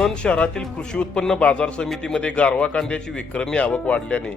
लोणंद शहरातील कृषी उत्पन्न बाजार समितीमध्ये गारवा कांद्याची विक्रमी आवक वाढल्याने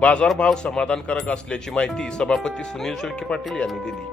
बाजारभाव समाधानकारक असल्याची माहिती सभापती सुनील शेळके पाटील यांनी दिली.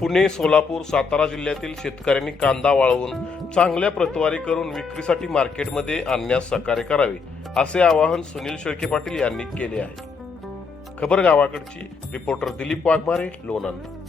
पुणे सोलापूर सातारा जिल्ह्यातील शेतकऱ्यांनी कांदा वाळवून चांगल्या प्रतवारी करून विक्रीसाठी मार्केटमध्ये आणण्यास सहकार्य करावे असे आवाहन सुनील शेळके पाटील यांनी केले आहे. खबर गावाकडची रिपोर्टर दिलीप वाघमारे लोणंद.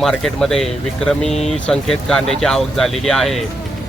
मार्केटमध्ये विक्रमी संख्येत कांद्याची आवक झालेली आहे.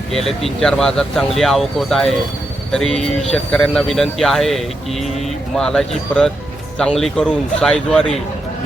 गेले तीन चार बाजार चांगली आवक होत आहे. तरी शेतकऱ्यांना विनंती आहे की मालाची प्रत चांगली करून साईजवारी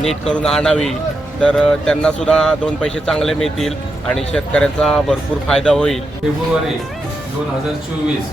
नीट करून आणावी. तर त्यांनासुद्धा दोन पैसे चांगले मिळतील आणि शेतकऱ्याचा भरपूर फायदा होईल. फेब्रुवारी दोन हजार चोवीस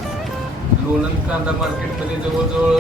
लोणंद कांदा मार्केटमध्ये जवळजवळ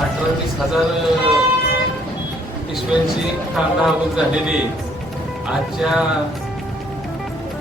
अठरा वीस हजार पिशव्यांची कांदा आवक झालेली आजच्या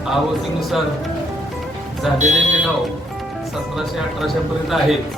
आवकीनुसार झालेले लिलाव सतराशे अठराशे पर्यंत आहेत.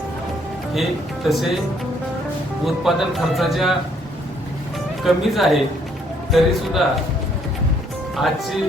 हे तसे उत्पादन खर्चाच्या कमीच आहे. तरी सुद्धा आजची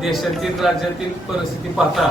देशातील राज्यातील परिस्थिती पाहता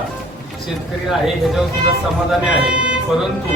शेतकरी आहे ह्याच्यावर सुद्धा समाधानी आहे. परंतु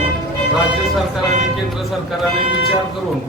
राज्य सरकार आणि केंद्र सरकारने विचार करून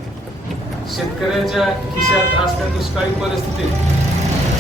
शेतकऱ्याच्या खिशात असल्या दुष्काळी परिस्थितीत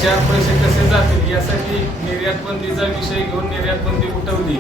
चार पैसे कसे जातील यासाठी निर्यात बंदीचा विषय घेऊन निर्यात बंदी उठवली.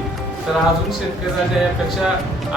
तर अजून शेतकऱ्याच्या यापेक्षा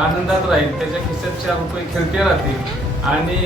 आनंदात राहील त्याच्या खिशात चार रुपये खेळते राहतील. आणि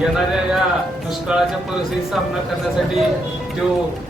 येणाऱ्या या दुष्काळाच्या परिस्थितीत सामना करण्यासाठी तो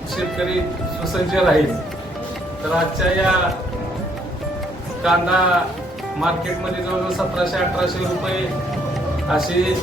शेतकरी सुसज्ज राहील. तर आजच्या या कांदा मार्केटमध्ये जवळजवळ सतराशे अठराशे रुपये अशी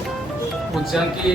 उच्चांकी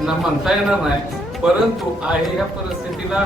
न म्हणता येणार नाही. परंतु आहे या परिस्थितीला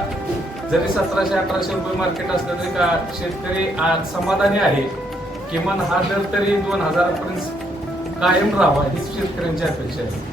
जरी सतराशे अठराशे रुपये मार्केट असलं तरी का शेतकरी आज समाधानी आहे? किमान हा दर तरी दोन हजारापर्यंत कायम राहावा हीच शेतकऱ्यांची अपेक्षा आहे.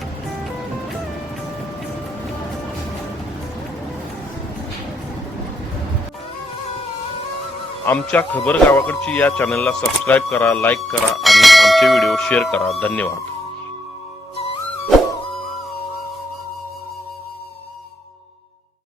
आमच्या खबर गावाकडची या चॅनलला सबस्क्राईब करा लाईक करा आणि आमचे व्हिडिओ शेअर करा. धन्यवाद.